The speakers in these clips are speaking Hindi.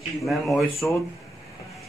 मैं मोहित सूद,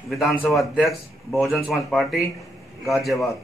विधानसभा अध्यक्ष, बहुजन समाज पार्टी, गाजियाबाद।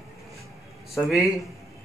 सभी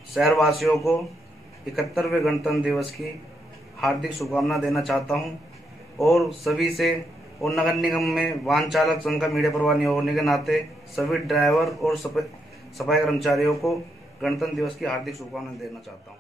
शहरवासियों को इकहत्तरवें गणतंत्र दिवस की हार्दिक शुभकामना देना चाहता हूँ और सभी से और नगर निगम में वाहन चालक संघ का मीडिया प्रभारी होने के नाते सभी ड्राइवर और सफ़ाई कर्मचारियों को गणतंत्र दिवस की हार्दिक शुभकामनाएँ देना चाहता हूँ।